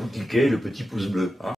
vous cliquez le petit pouce bleu. Hein.